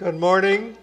Good morning.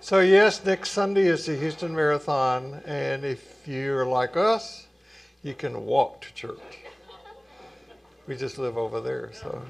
So, yes, next Sunday is the Houston Marathon, and if you're like us, you can walk to church. We just live over there, so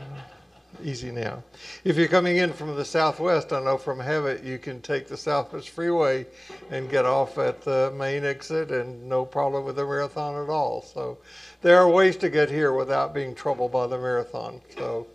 easy now. If you're coming in from the southwest, I know from Habit you can take the Southwest Freeway and get off at the main exit, and no problem with the marathon at all. So, there are ways to get here without being troubled by the marathon. So,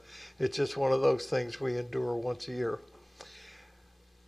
it's just one of those things we endure once a year.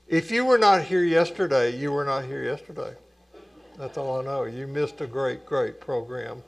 If you were not here yesterday, you were not here yesterday. That's all I know. You missed a great, great program.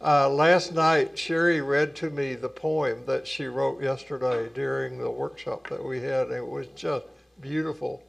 Uh, last night, Sherry read to me the poem that she wrote yesterday during the workshop that we had. It was just beautiful.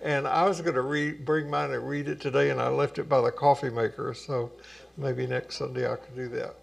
And I was going to read, bring mine and read it today, and I left it by the coffee maker. So maybe next Sunday I could do that.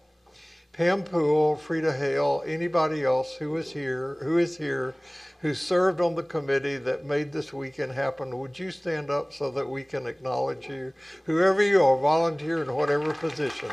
Pam Poole, Frida Hale, anybody else who is here, who is here, who served on the committee that made this weekend happen, would you stand up so that we can acknowledge you? Whoever you are, volunteer in whatever position.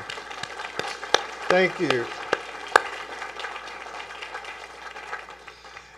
Thank you.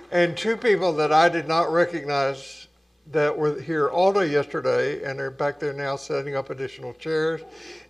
And two people that I did not recognize that were here all day yesterday and are back there now setting up additional chairs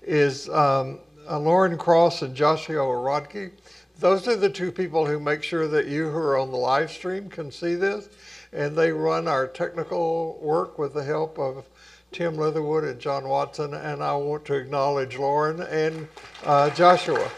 is um, uh, Lauren Cross and Joshua Rodke. Those are the two people who make sure that you who are on the live stream can see this. And they run our technical work with the help of Tim Leatherwood and John Watson. And I want to acknowledge Lauren and uh, Joshua.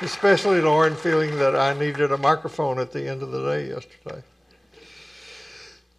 Especially Lauren feeling that I needed a microphone at the end of the day yesterday.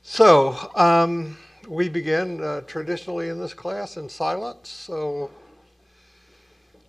So, um, we begin uh, traditionally in this class in silence. So,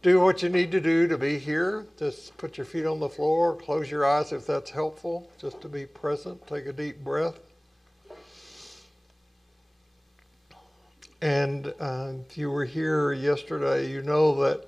do what you need to do to be here. Just put your feet on the floor, close your eyes if that's helpful, just to be present. Take a deep breath. And uh, if you were here yesterday, you know that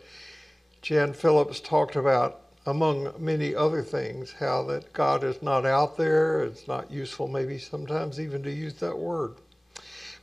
Jan Phillips talked about, among many other things, how that God is not out there. It's not useful, maybe sometimes even to use that word.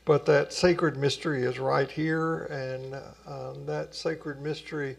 But that sacred mystery is right here, and um, that sacred mystery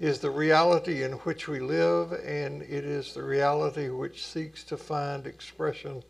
is the reality in which we live, and it is the reality which seeks to find expression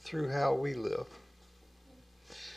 through how we live.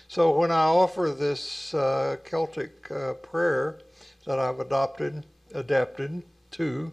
So when I offer this uh, Celtic uh, prayer that I've adopted, adapted to,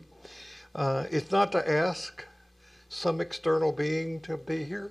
uh, it's not to ask some external being to be here.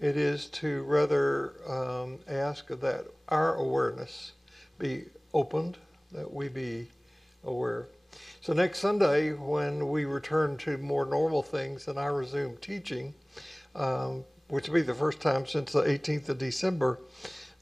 It is to rather um, ask that our awareness be opened, that we be aware. So next Sunday, when we return to more normal things and I resume teaching, um, which will be the first time since the 18th of December,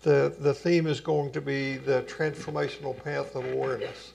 the, the theme is going to be the transformational path of awareness.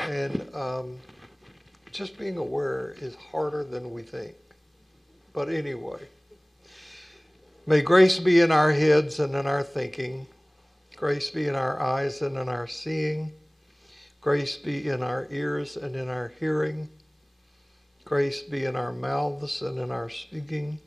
And um, just being aware is harder than we think. But anyway, May grace be in our heads and in our thinking. Grace be in our eyes and in our seeing. Grace be in our ears and in our hearing. Grace be in our mouths and in our speaking.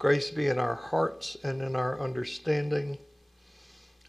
Grace be in our hearts and in our understanding.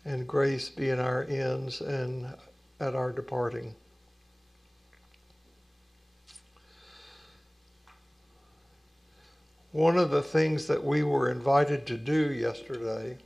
And grace be in our ends and at our departing. One of the things that we were invited to do yesterday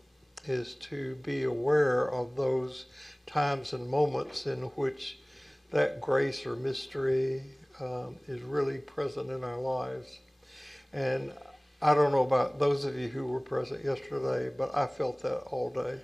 is to be aware of those times and moments in which that grace or mystery um, is really present in our lives. And I don't know about those of you who were present yesterday, but I felt that all day.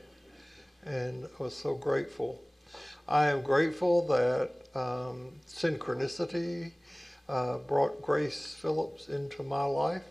And I was so grateful. I am grateful that um, synchronicity uh, brought Grace Phillips into my life.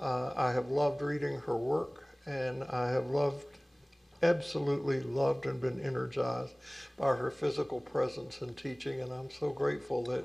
Uh, I have loved reading her work, and I have loved, absolutely loved, and been energized by her physical presence and teaching. And I'm so grateful that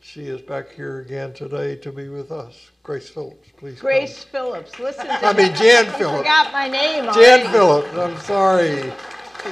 she is back here again today to be with us. Grace Phillips, please. Grace come. Phillips, listen to I mean Jan Phillips. I Phillips. forgot my name Jan already. Phillips. I'm sorry,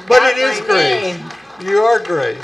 but it is Grace. name. You are Grace.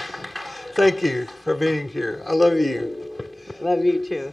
Thank you for being here. I love you. Love you too.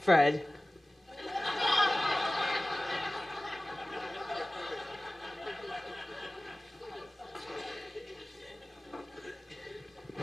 Fred.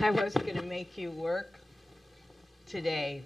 I was going to make you work today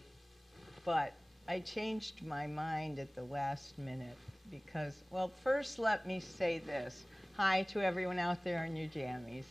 but I changed my mind at the last minute because, well, first let me say this. Hi to everyone out there in your jammies.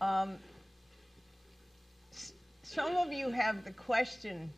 Um, some of you have the question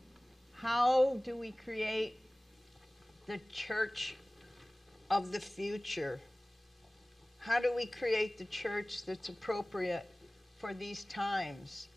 how do we create the church of the future? How do we create the church that's appropriate for these times?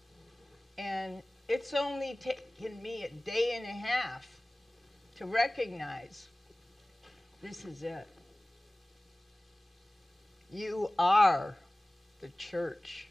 And it's only taken me a day and a half to recognize this is it. You are the church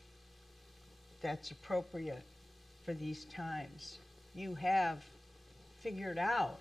that's appropriate for these times. You have figured out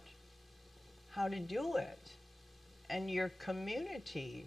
how to do it. And your community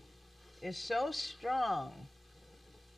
is so strong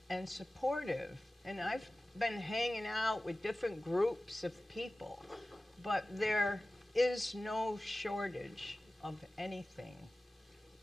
and supportive. And I've been hanging out with different groups of people, but there is no shortage of anything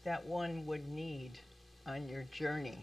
that one would need on your journey.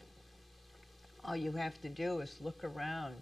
All you have to do is look around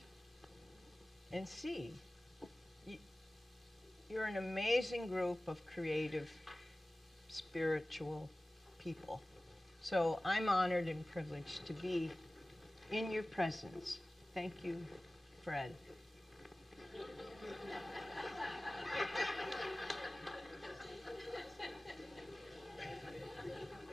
and see. You're an amazing group of creative, spiritual people. So I'm honored and privileged to be in your presence. Thank you, Fred.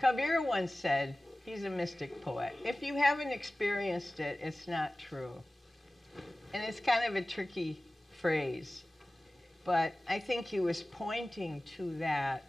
Kabir once said, he's a mystic poet, if you haven't experienced it, it's not true. And it's kind of a tricky phrase, but I think he was pointing to that.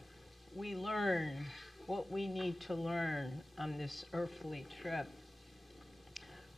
We learn what we need to learn on this earthly trip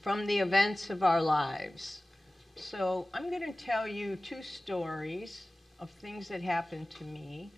from the events of our lives. So I'm going to tell you two stories of things that happened to me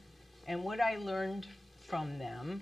and what I learned from them.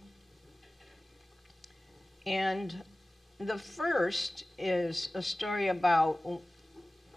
And the first is a story about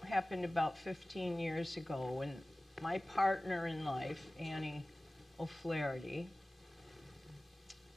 happened about 15 years ago when my partner in life, Annie O'Flaherty,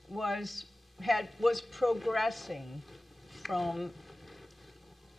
was had was progressing from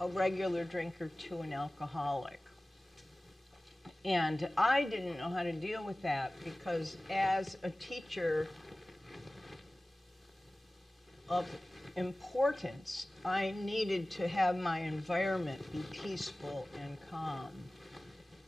a regular drinker to an alcoholic. And I didn't know how to deal with that because as a teacher of importance, I needed to have my environment be peaceful and calm.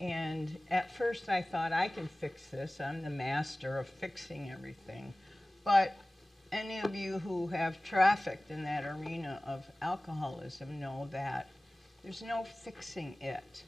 And at first I thought I can fix this. I'm the master of fixing everything. But any of you who have trafficked in that arena of alcoholism know that there's no fixing it.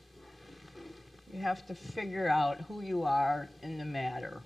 You have to figure out who you are in the matter.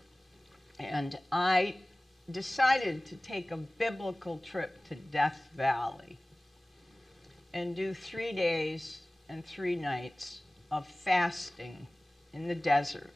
And I decided to take a biblical trip to Death Valley and do three days and three nights of fasting in the desert.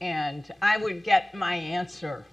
And I would get my answer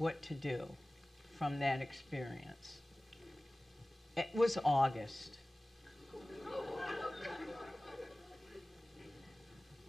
what to do from that experience. It was August.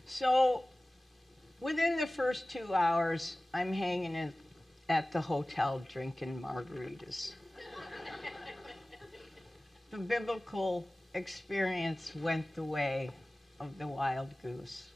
So within the first two hours, I'm hanging in, at the hotel drinking margaritas. the biblical experience went the way of the wild goose.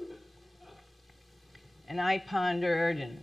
And I pondered and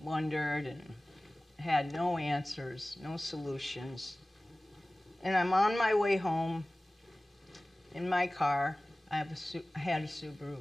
wondered and had no answers, no solutions. And I'm on my way home in my car. I, have a, I had a Subaru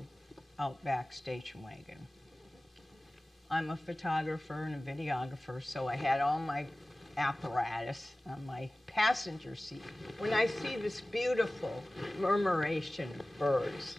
Outback station wagon. I'm a photographer and a videographer, so I had all my apparatus on my passenger seat. When I see this beautiful murmuration of birds,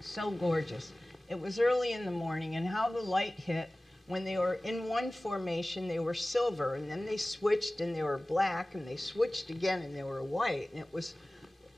so gorgeous. It was early in the morning, and how the light hit when they were in one formation, they were silver, and then they switched and they were black, and they switched again and they were white, and it was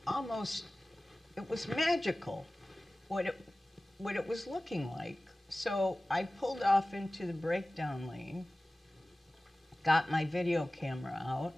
almost, it was magical what it, what it was looking like. So I pulled off into the breakdown lane, got my video camera out,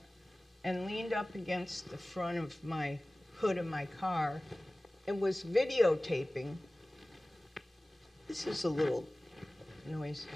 and leaned up against the front of my hood of my car and was videotaping. This is a little noise.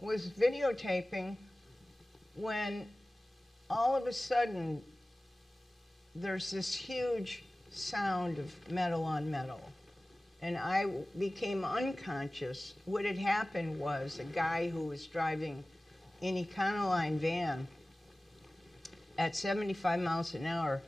Was videotaping when all of a sudden there's this huge sound of metal on metal. And I became unconscious. What had happened was a guy who was driving an Econoline van at 75 miles an hour,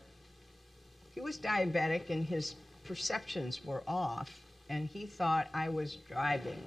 he was diabetic and his perceptions were off, and he thought I was driving.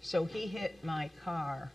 So he hit my car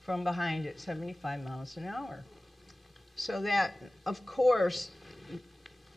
from behind at 75 miles an hour. So that, of course,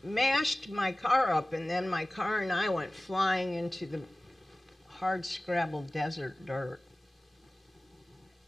mashed my car up, and then my car and I went flying into the hard scrabble desert dirt.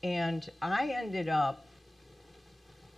And I ended up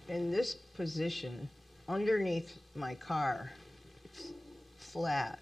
in this position underneath my car, flat,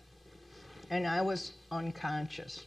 and I was unconscious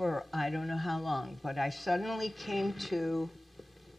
for I don't know how long, but I suddenly came to,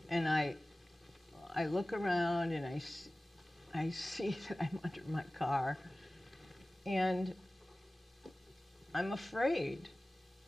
and I, I look around and I, I see that I'm under my car, and I'm afraid.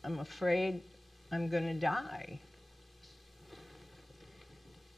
I'm afraid I'm going to die.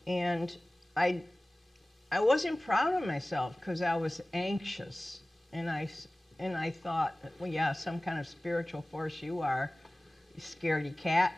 And I, I wasn't proud of myself because I was anxious, and I, and I thought, well, yeah, some kind of spiritual force you are, you scaredy cat.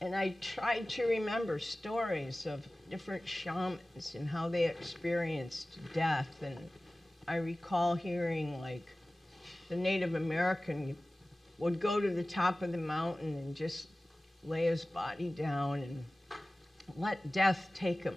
And I tried to remember stories of different shamans and how they experienced death. And I recall hearing like the Native American would go to the top of the mountain and just lay his body down and let death take him.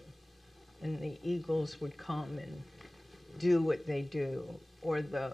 And the eagles would come and do what they do. Or the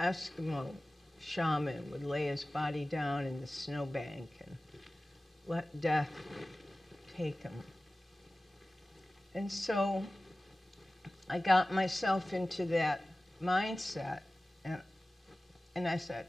Eskimo shaman would lay his body down in the snowbank and let death take him. And so I got myself into that mindset and, and I said,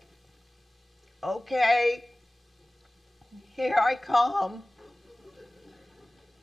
okay, here I come.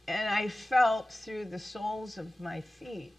And I felt through the soles of my feet.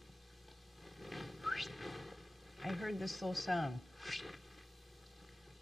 I heard this little sound.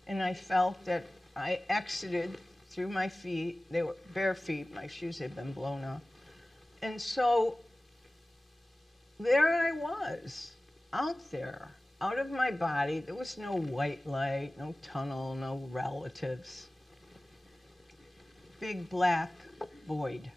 And I felt that I exited through my feet. They were bare feet, my shoes had been blown off. And so there I was, out there, out of my body. There was no white light, no tunnel, no relatives. Big black void,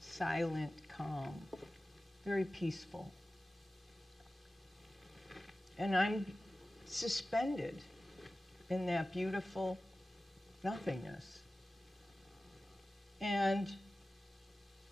silent, calm, very peaceful. And I'm suspended in that beautiful nothingness. And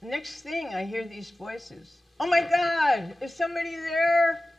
next thing I hear these voices. Oh my God, is somebody there?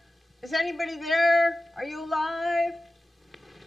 Is anybody there? Are you alive?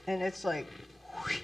And it's like, whoosh,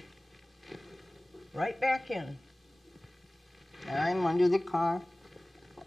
right back in. And I'm under the car.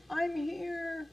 I'm here.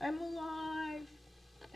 I'm alive.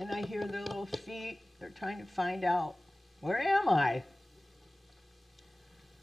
And I hear their little feet. They're trying to find out where am I?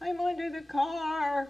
I'm under the car.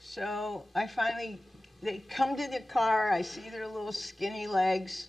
So I finally, they come to the car. I see their little skinny legs.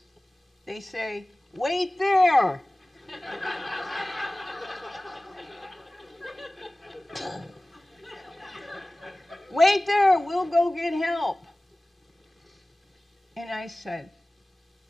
They say, Wait there. Wait there. We'll go get help. And I said,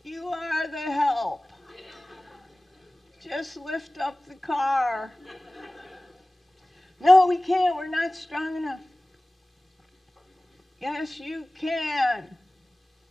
You are the help. Just lift up the car. No, we can't. We're not strong enough. Yes, you can.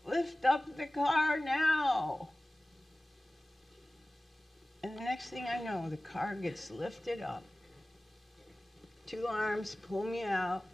Lift up the car now. And the next thing I know, the car gets lifted up. Two arms pull me out,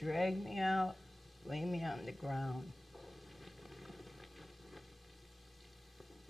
drag me out, lay me on the ground.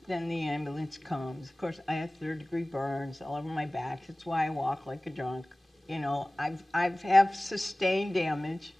Then the ambulance comes. Of course, I have third degree burns all over my back. That's why I walk like a drunk. You know, I've I've have sustained damage.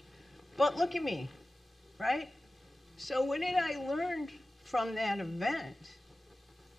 But look at me, right? So what did I learn from that event?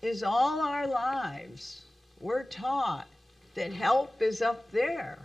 Is all our lives we're taught that help is up there.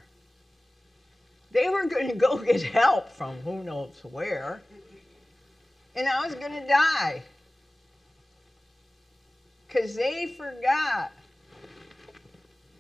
They were going to go get help from who knows where, and I was going to die because they forgot.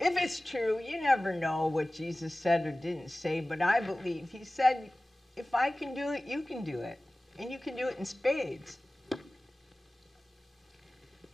If it's true, you never know what Jesus said or didn't say, but I believe he said, if I can do it, you can do it. And you can do it in spades.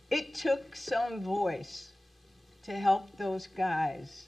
it took some voice to help those guys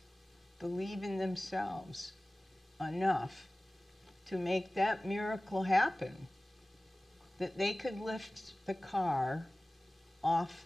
believe in themselves enough to make that miracle happen that they could lift the car off.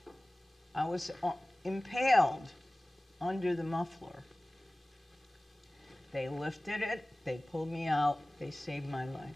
I was uh, impaled under the muffler. They lifted it, they pulled me out, they saved my life.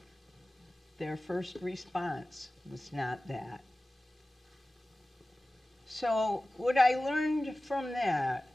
Their first response was not that. So, what I learned from that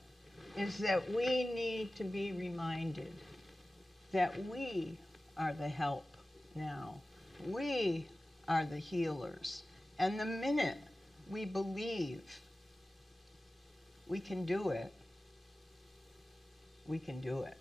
is that we need to be reminded that we are the help now. We are the healers. And the minute we believe we can do it, we can do it.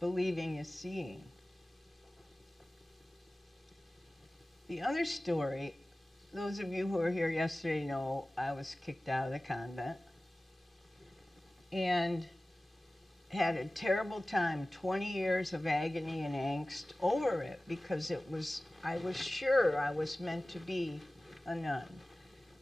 Believing is seeing. The other story, those of you who were here yesterday know I was kicked out of the convent and had a terrible time 20 years of agony and angst over it because it was i was sure i was meant to be a nun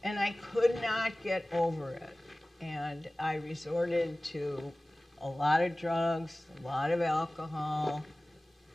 and i could not get over it. And i resorted to a lot of drugs a lot of alcohol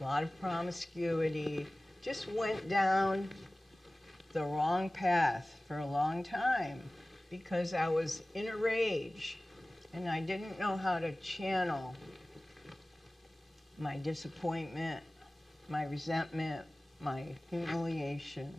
a lot of promiscuity. Just went down the wrong path for a long time because i was in a rage and I didn't know how to channel my disappointment, my resentment, my humiliation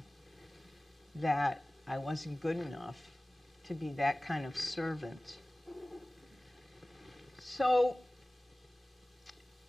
that I wasn't good enough to be that kind of servant. So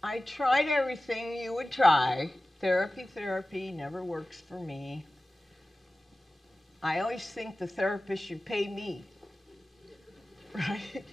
I tried everything you would try. Therapy, therapy never works for me. I always think the therapist should pay me, right?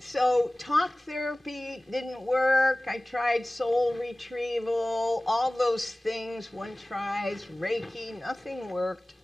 so talk therapy didn't work. I tried soul retrieval, all those things one tries, Reiki, nothing worked.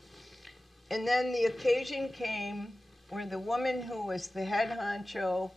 And then the occasion came where the woman who was the head honcho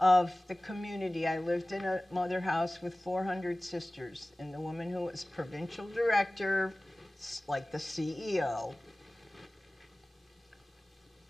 of the community, I lived in a mother house with 400 sisters, and the woman who was provincial director, like the CEO,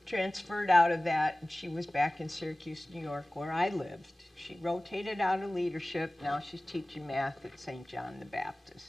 transferred out of that and she was back in Syracuse, New York, where I lived. She rotated out of leadership. Now she's teaching math at St. John the Baptist.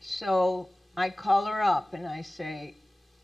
So I call her up and I say,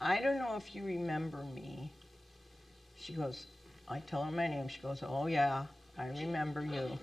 I don't know if you remember me. She goes, I tell her my name. She goes, Oh, yeah, I remember you.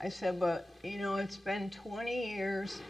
I said, But, you know, it's been 20 years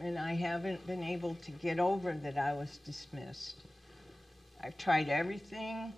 and I haven't been able to get over that I was dismissed. I've tried everything,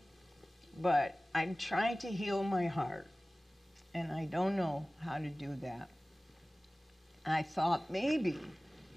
but I'm trying to heal my heart, and I don't know how to do that. I thought maybe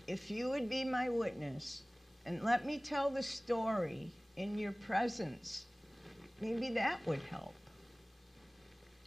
if you would be my witness and let me tell the story in your presence, maybe that would help.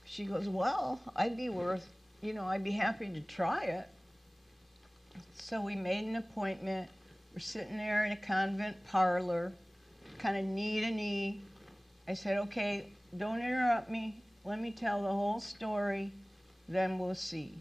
She goes, Well, I'd be worth, you know, I'd be happy to try it. So we made an appointment. We're sitting there in a convent parlor kind of knee to knee. I said, okay, don't interrupt me. Let me tell the whole story, then we'll see.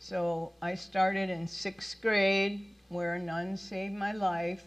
So I started in sixth grade, where a nun saved my life.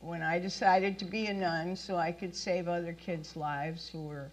When I decided to be a nun, so I could save other kids' lives who were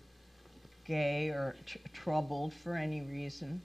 gay or tr- troubled for any reason.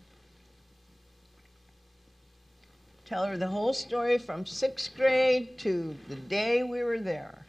Tell her the whole story from sixth grade to the day we were there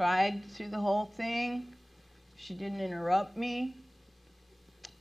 cried through the whole thing. She didn't interrupt me.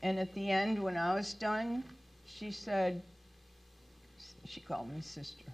And at the end, when I was done, she said, she called me sister.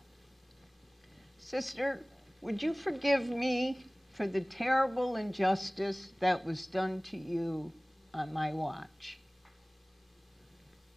Sister, would you forgive me for the terrible injustice that was done to you on my watch?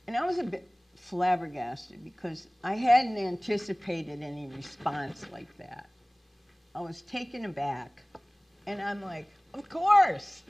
And I was a bit flabbergasted because I hadn't anticipated any response like that. I was taken aback. And I'm like, of course.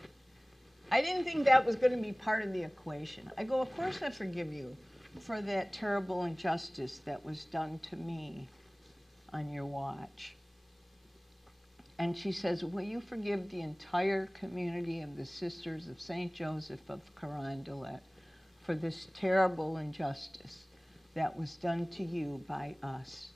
I didn't think that was going to be part of the equation. I go, of course I forgive you for that terrible injustice that was done to me on your watch. And she says, Will you forgive the entire community of the Sisters of St. Joseph of Carondelet for this terrible injustice that was done to you by us?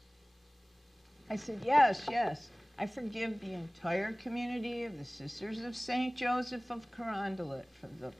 I said, Yes, yes. I forgive the entire community of the Sisters of St. Joseph of Carondelet for the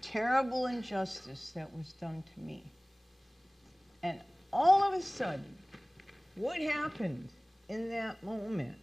terrible injustice that was done to me. And all of a sudden, what happened in that moment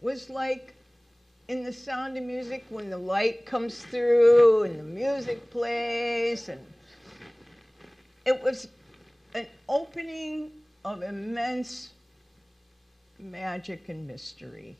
was like in the sound of music when the light comes through and the music plays and it was an opening of immense magic and mystery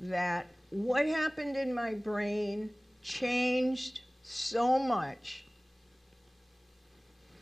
that what happened in my brain changed so much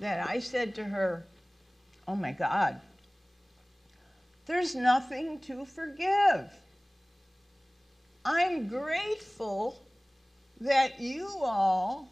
that I said to her, Oh my God, there's nothing to forgive. I'm grateful that you all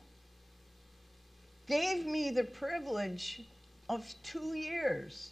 gave me the privilege of two years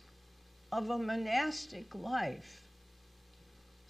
of a monastic life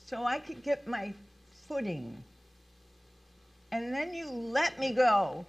so I could get my footing. And then you let me go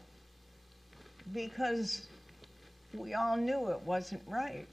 because we all knew it wasn't right.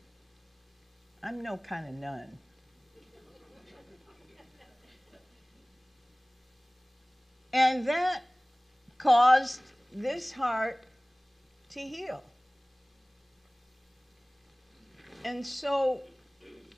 I'm no kind of nun. And that caused this heart to heal. And so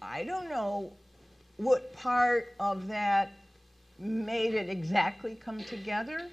I don't know what part of that made it exactly come together,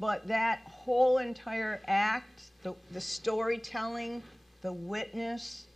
but that whole entire act, the, the storytelling, the witness,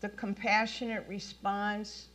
the compassionate response,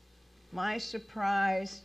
my surprise,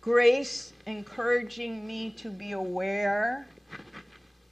grace encouraging me to be aware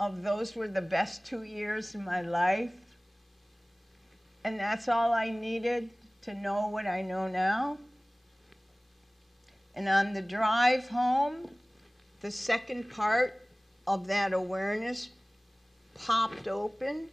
of those were the best two years in my life. And that's all I needed to know what I know now. And on the drive home, the second part of that awareness popped open.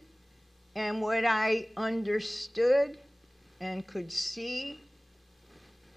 And what I understood and could see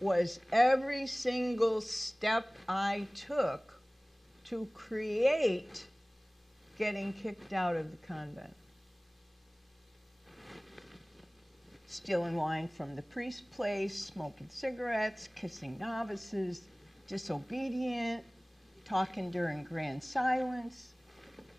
was every single step I took to create getting kicked out of the convent. Stealing wine from the priest's place, smoking cigarettes, kissing novices, disobedient, talking during grand silence.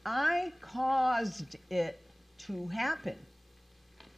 I caused it to happen.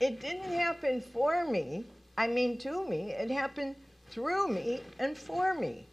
It didn't happen for me, I mean to me, it happened through me and for me.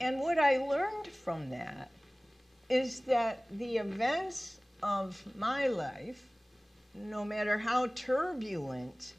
And what I learned from that is that the events of my life, no matter how turbulent,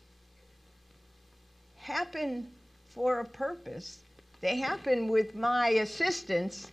happen for a purpose. They happen with my assistance,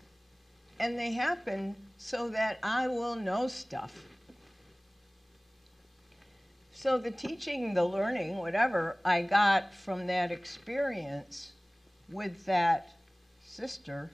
and they happen so that I will know stuff. So, the teaching, the learning, whatever I got from that experience with that sister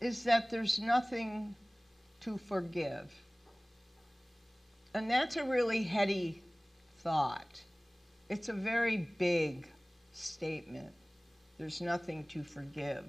is that there's nothing to forgive. And that's a really heady thought. It's a very big statement. There's nothing to forgive.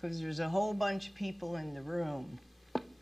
Because there's a whole bunch of people in the room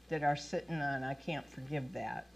that are sitting on, I can't forgive that.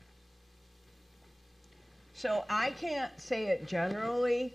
So I can't say it generally.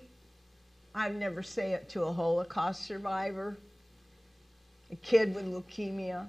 I'd never say it to a Holocaust survivor, a kid with leukemia,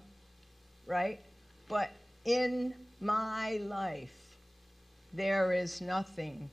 right? But in my life, there is nothing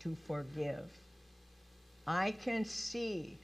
to forgive. I can see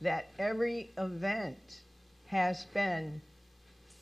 that every event has been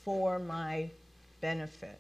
for my benefit.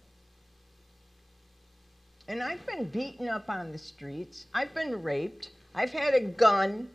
And I've been beaten up on the streets. I've been raped. I've had a gun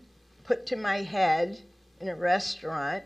put to my head in a restaurant,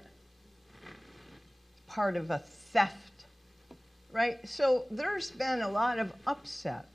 part of a theft, right? So there's been a lot of upset.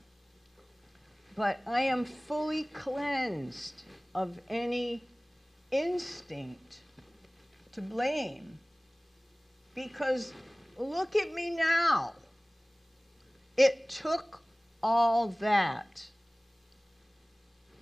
But I am fully cleansed of any instinct to blame. Because look at me now. It took all that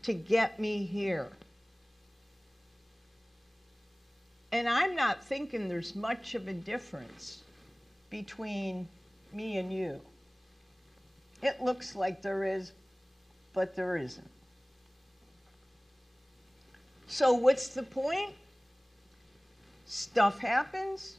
to get me here. And I'm not thinking there's much of a difference between me and you. It looks like there is, but there isn't. So, what's the point? Stuff happens,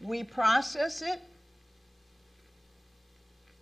we process it,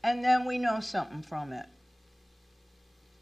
and then we know something from it.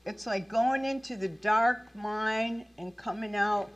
It's like going into the dark mine and coming out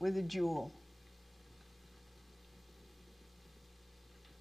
with a jewel.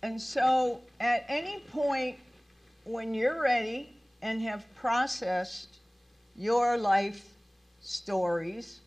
And so, at any point when you're ready and have processed your life stories,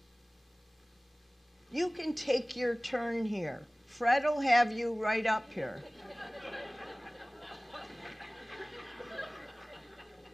you can take your turn here. Fred will have you right up here.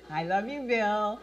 I love you, Bill.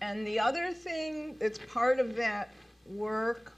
And the other thing that's part of that work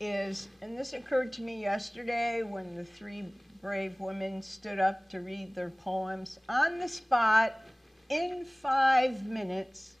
is, and this occurred to me yesterday when the three brave women stood up to read their poems on the spot in five minutes,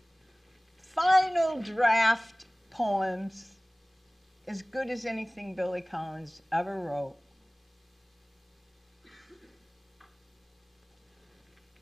final draft poems as good as anything Billy Collins ever wrote.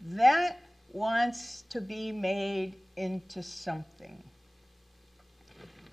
That wants to be made into something.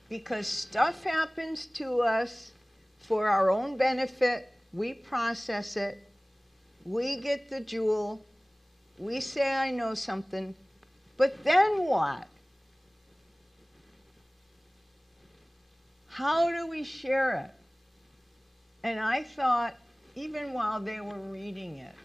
Because stuff happens to us for our own benefit, we process it, we get the jewel, we say, I know something, but then what? How do we share it? And I thought, even while they were reading it,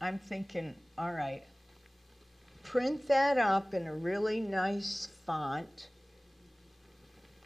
I'm thinking, all right, print that up in a really nice font.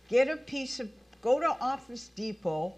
Get a piece of, go to Office Depot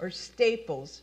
or Staples,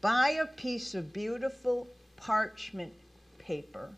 buy a piece of beautiful parchment paper,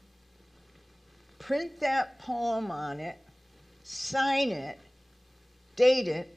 print that poem on it, sign it, date it,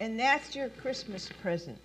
and that's your Christmas present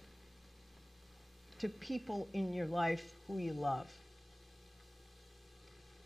to people in your life who you love.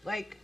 Like,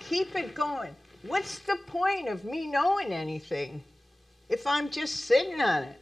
keep it going. What's the point of me knowing anything if I'm just sitting on it?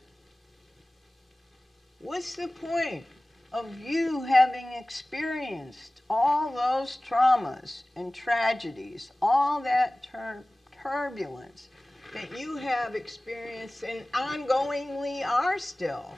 What's the point of you having experienced all those traumas and tragedies, all that tur- turbulence that you have experienced and ongoingly are still?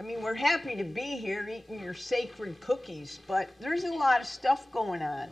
I mean, we're happy to be here eating your sacred cookies, but there's a lot of stuff going on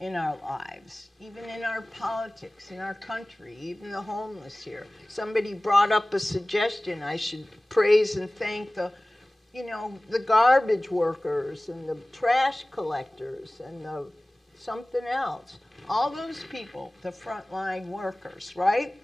in our lives, even in our politics, in our country, even the homeless here. Somebody brought up a suggestion I should praise and thank the, you know, the garbage workers and the trash collectors and the something else. All those people, the frontline workers, right?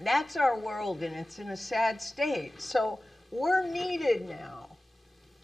That's our world and it's in a sad state. So we're needed now.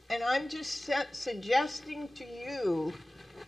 And I'm just suggesting to you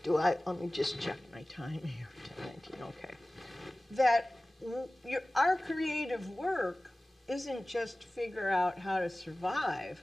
do I, let me just check my time here, 1019, okay. That your, our creative work isn't just to figure out how to survive,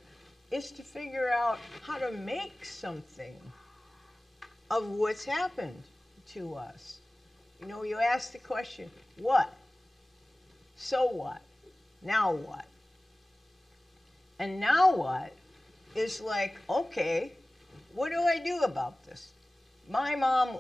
it's to figure out how to make something of what's happened to us. You know, you ask the question, what? So what? Now what? And now what is like, okay, what do I do about this? My mom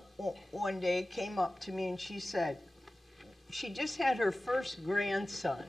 one day came up to me and she said, she just had her first grandson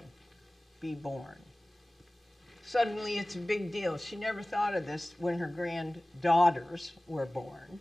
be born. Suddenly it's a big deal. She never thought of this when her granddaughters were born.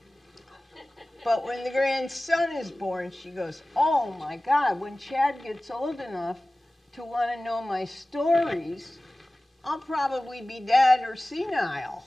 But when the grandson is born, she goes, Oh my God, when Chad gets old enough to want to know my stories, I'll probably be dead or senile.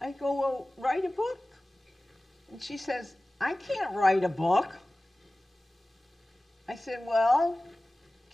I go, Well, write a book. And she says, I can't write a book. I said, Well,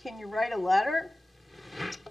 can you write a letter?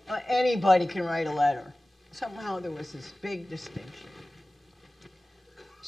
Uh, anybody can write a letter. Somehow there was this big distinction.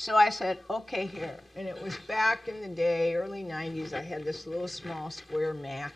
So I said, okay, here. And it was back in the day, early 90s, I had this little small square Mac,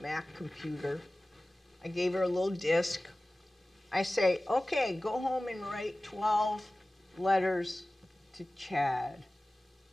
Mac computer. I gave her a little disk. I say, okay, go home and write 12 letters to Chad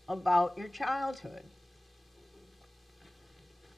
about your childhood.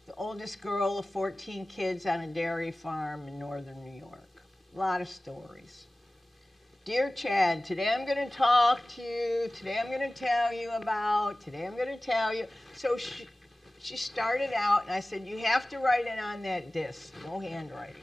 The oldest girl of 14 kids on a dairy farm in northern New York. A lot of stories. Dear Chad, today I'm going to talk to you. Today I'm going to tell you about. Today I'm going to tell you. So she, she started out, and I said, You have to write it on that disc, no handwriting.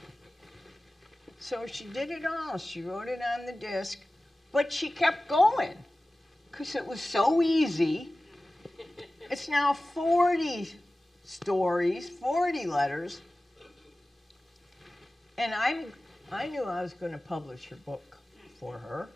So she did it all. She wrote it on the disc, but she kept going because it was so easy. It's now 40 stories, 40 letters. And I'm, I knew I was going to publish her book for her.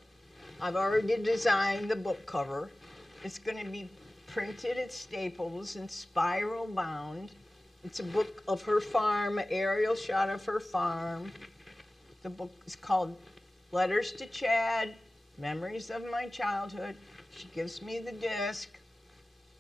I've already designed the book cover. It's going to be printed at Staples and spiral bound. It's a book of her farm, aerial shot of her farm. The book is called Letters to Chad, Memories of My Childhood. She gives me the disc.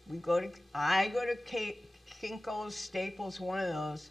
We go to, I go to Kinko's, Staples, one of those.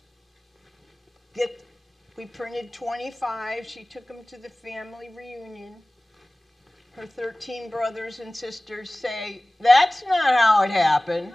Get, we printed 25. She took them to the family reunion. Her 13 brothers and sisters say, That's not how it happened.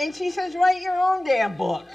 and she says, Write your own damn book.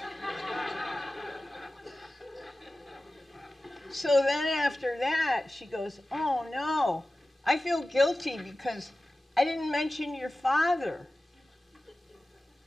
So then after that, she goes, Oh no, I feel guilty because I didn't mention your father.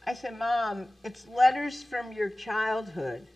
I said, Mom, it's letters from your childhood.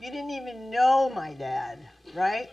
You didn't even know my dad, right?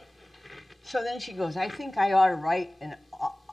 So then she goes, I think I ought to write an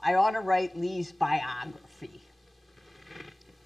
I ought to write Lee's biography.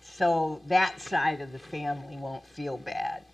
So that side of the family won't feel bad.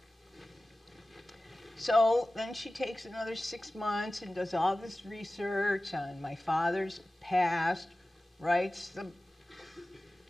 So then she takes another six months and does all this research on my father's past, writes the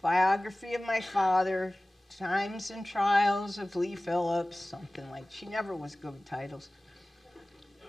biography of my father, Times and Trials of Lee Phillips, something like she never was good with titles.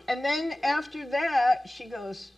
And then after that, she goes,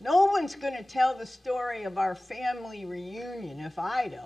No one's going to tell the story of our family reunion if I don't.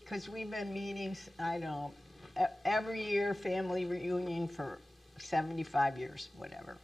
Because we've been meeting, I don't, every year, family reunion for 75 years, whatever.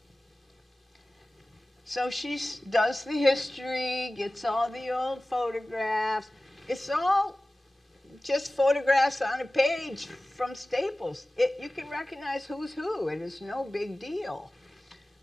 So she does the history, gets all the old photographs. It's all just photographs on a page from Staples. It, you can recognize who's who, and it's no big deal.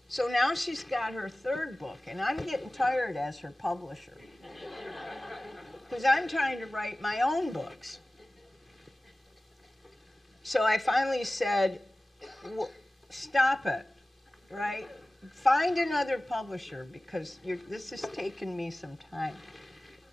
So now she's got her third book, and I'm getting tired as her publisher. Because I'm trying to write my own books. So I finally said, stop it, right? Find another publisher because this has taken me some time.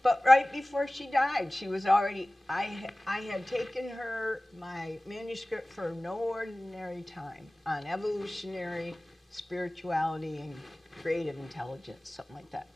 But right before she died, she was already, I, I had taken her, my manuscript for No Ordinary Time on evolutionary spirituality and creative intelligence, something like that.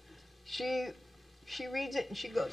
She, she reads it and she goes,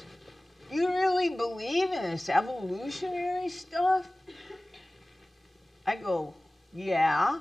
You really believe in this evolutionary stuff? I go, Yeah.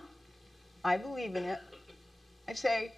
I believe in it. I say,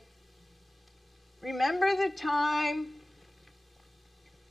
remember the time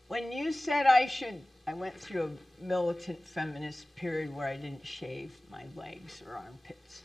when you said I should, I went through a militant feminist period where I didn't shave my legs or armpits.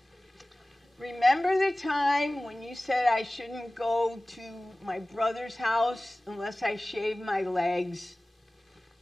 Remember the time when you said I shouldn't go to my brother's house unless I shaved my legs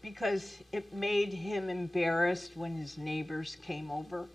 because it made him embarrassed when his neighbors came over?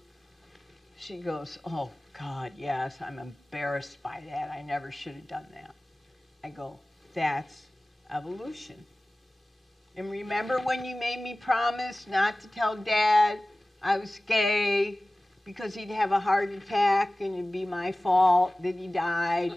She goes, Oh, God, yes, I'm embarrassed by that. I never should have done that. I go, That's evolution. And remember when you made me promise not to tell dad I was gay because he'd have a heart attack and it'd be my fault that he died?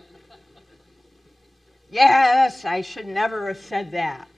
yes, I should never have said that.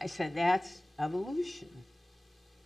I said, That's evolution,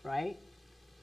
right?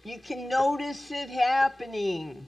You can notice it happening.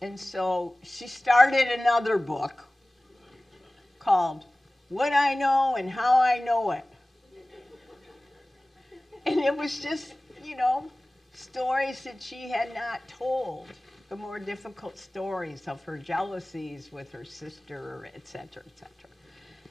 And so she started another book called What I Know and How I Know It. And it was just, you know, stories that she had not told, the more difficult stories of her jealousies with her sister, et cetera, et cetera.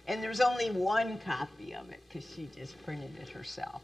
And there's only one copy of it because she just printed it herself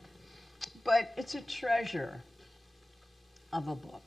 but it's a treasure of a book.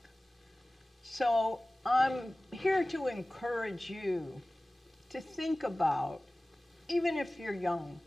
So I'm here to encourage you to think about, even if you're young.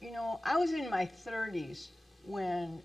You know, I was in my 30s when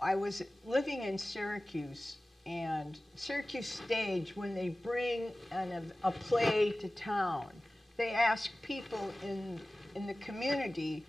I was living in Syracuse and Syracuse Stage, when they bring an, a play to town, they ask people in, in the community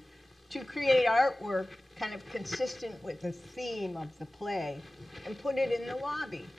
to create artwork kind of consistent with the theme of the play and put it in the lobby.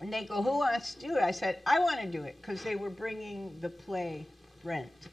And they go, Who wants to do it? I said, I want to do it because they were bringing the play Rent,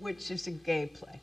which is a gay play.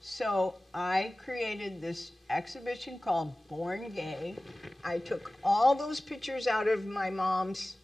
So I created this exhibition called Born Gay. I took all those pictures out of my mom's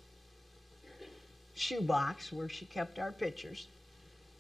shoebox where she kept our pictures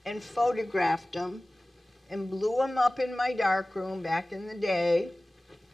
and photographed them and blew them up in my darkroom back in the day.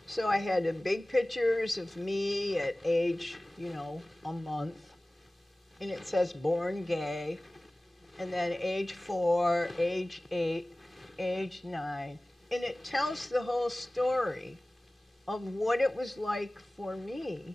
So I had the big pictures of me at age, you know, a month. And it says born gay. And then age four, age eight, age nine. And it tells the whole story of what it was like for me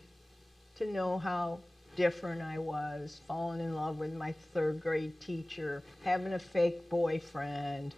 to know how different I was, falling in love with my third grade teacher, having a fake boyfriend,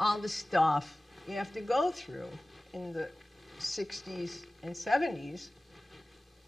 all the stuff you have to go through in the 60s and 70s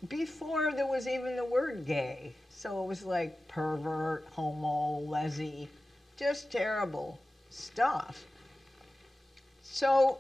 before there was even the word gay. So it was like pervert, homo, lesy, just terrible stuff. So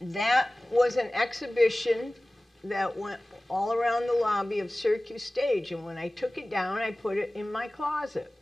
that was an exhibition that went all around the lobby of Syracuse Stage. And when I took it down, I put it in my closet.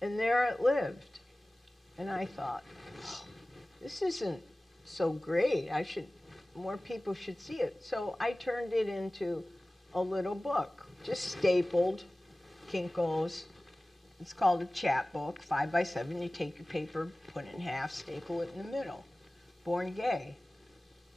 And there it lived. And I thought, oh, this isn't so great. I should, more people should see it. So I turned it into a little book, just stapled, Kinko's. It's called a chapbook, five by seven. You take your paper, put it in half, staple it in the middle. Born gay.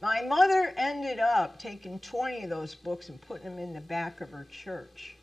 My mother ended up taking 20 of those books and putting them in the back of her church.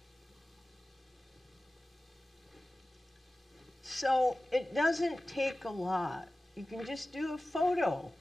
So it doesn't take a lot. You can just do a photo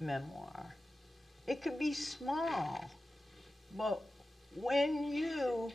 memoir. It could be small, but when you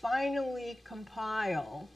finally compile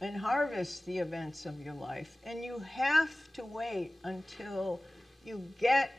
and harvest the events of your life, and you have to wait until you get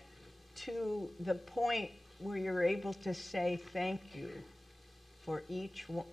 to the point where you're able to say thank you for each one.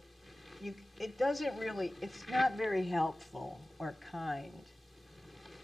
You, it doesn't really, it's not very helpful or kind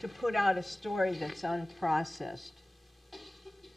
to put out a story that's unprocessed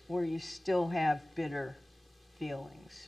where you still have bitter feelings.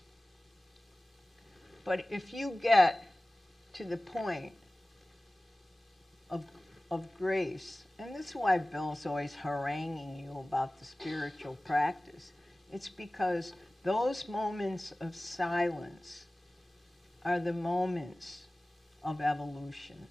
But if you get to the point of, of grace, and this is why Bill's always haranguing you about the spiritual practice, it's because those moments of silence are the moments of evolution.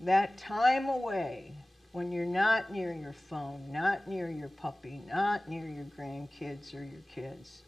That time away when you're not near your phone, not near your puppy, not near your grandkids or your kids,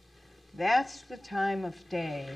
that's the time of day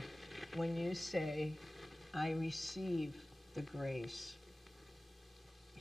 when you say, I receive the grace,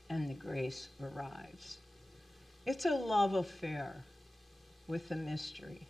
and the grace arrives. It's a love affair with a mystery.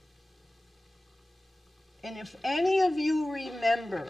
And if any of you remember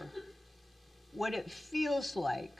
what it feels like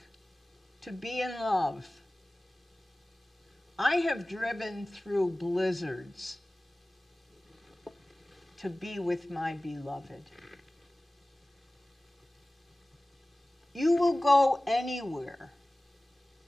to be in love, I have driven through blizzards to be with my beloved. You will go anywhere.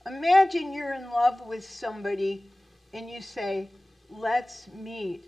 Imagine you're in love with somebody and you say, Let's meet.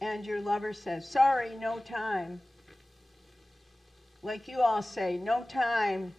And your lover says, Sorry, no time. Like you all say, no time.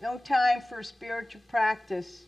No time for spiritual practice.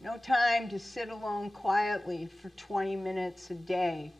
No time to sit alone quietly for 20 minutes a day.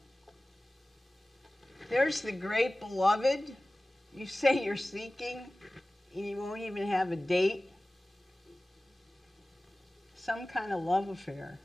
There's the great beloved you say you're seeking, and you won't even have a date. Some kind of love affair.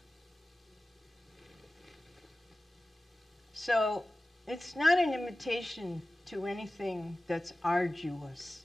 So it's not an invitation to anything that's arduous.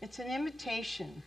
It's an invitation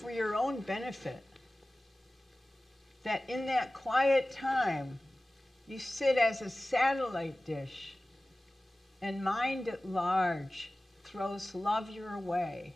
for your own benefit. That in that quiet time, you sit as a satellite dish and mind at large throws love your way,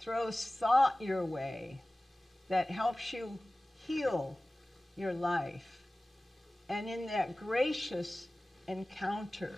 throws thought your way that helps you heal your life. And in that gracious encounter,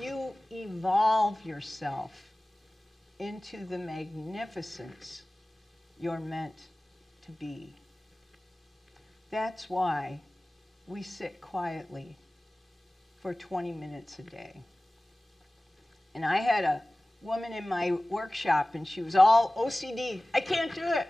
you evolve yourself into the magnificence you're meant to be. That's why we sit quietly for 20 minutes a day. And I had a woman in my workshop, and she was all OCD. I can't do it.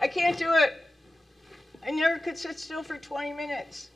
I can't do it. I never could sit still for 20 minutes.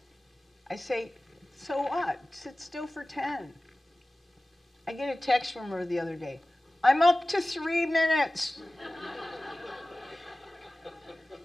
I say, so what? Sit still for 10. I get a text from her the other day. I'm up to three minutes.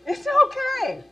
It's okay.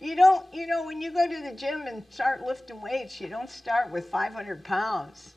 You don't, you know, when you go to the gym and start lifting weights, you don't start with 500 pounds.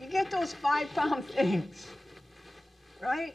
You get those five pound things, right?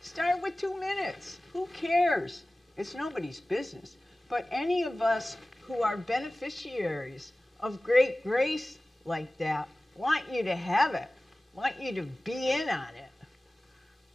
Start with two minutes. Who cares? It's nobody's business. But any of us who are beneficiaries of great grace like that want you to have it, want you to be in on it,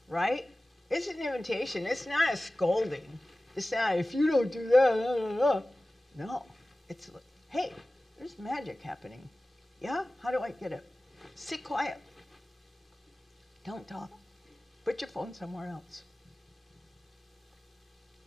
right? It's an invitation. It's not a scolding. If you don't do that, da, da, da. no. It's hey, there's magic happening. Yeah? How do I get it? Sit quiet. Don't talk. Put your phone somewhere else.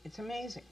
It's amazing.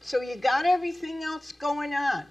So you got everything else going on.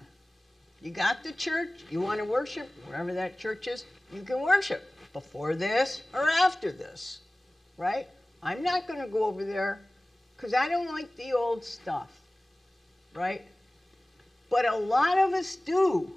You got the church, you want to worship, wherever that church is, you can worship before this or after this, right? I'm not going to go over there because I don't like the old stuff, right? But a lot of us do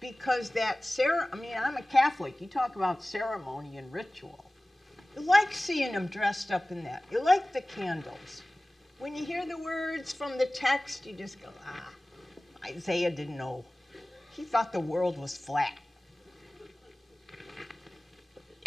because that cere- I mean, I'm a Catholic. You talk about ceremony and ritual. You like seeing them dressed up in that. You like the candles. When you hear the words from the text, you just go, ah, Isaiah didn't know. He thought the world was flat.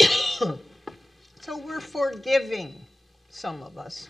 so we're forgiving, some of us.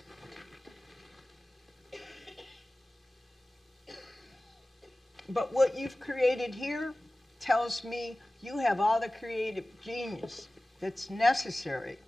But what you've created here tells me you have all the creative genius that's necessary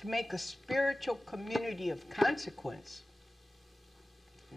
to make a spiritual community of consequence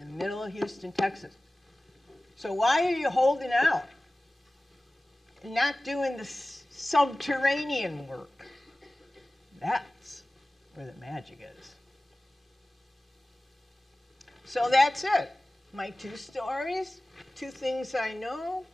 in the middle of Houston, Texas. So why are you holding out not doing the subterranean work? That's where the magic is. So that's it. My two stories, two things I know.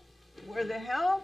Where the hell?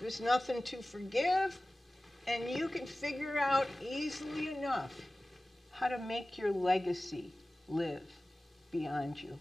There's nothing to forgive. And you can figure out easily enough how to make your legacy live beyond you.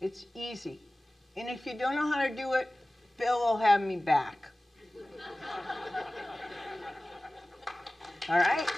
It's easy. And if you don't know how to do it, Bill will have me back. All right?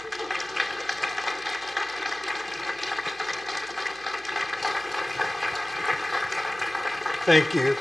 Thank you.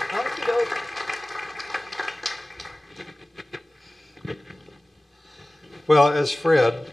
Well, as Fred,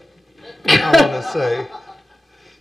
I want to say,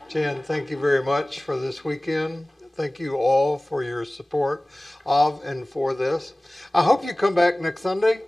Jan, thank you very much for this weekend. Thank you all for your support of and for this. I hope you come back next Sunday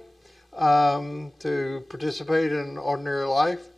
um, to participate in ordinary life.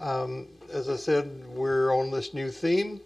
Um, as I said, we're on this new theme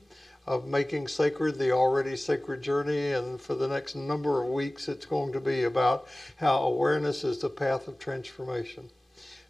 of making sacred the already sacred journey, and for the next number of weeks, it's going to be about how awareness is the path of transformation.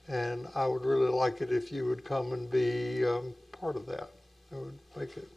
And I would really like it if you would come and be um, part of that. It would make it.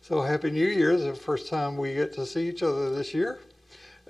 So Happy New Year! It's the first time we get to see each other this year,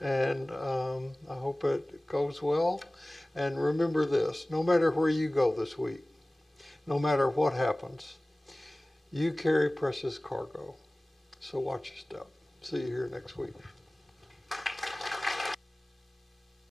and um, I hope it goes well. And remember this: no matter where you go this week, no matter what happens, you carry precious cargo. So watch your step. See you here next week.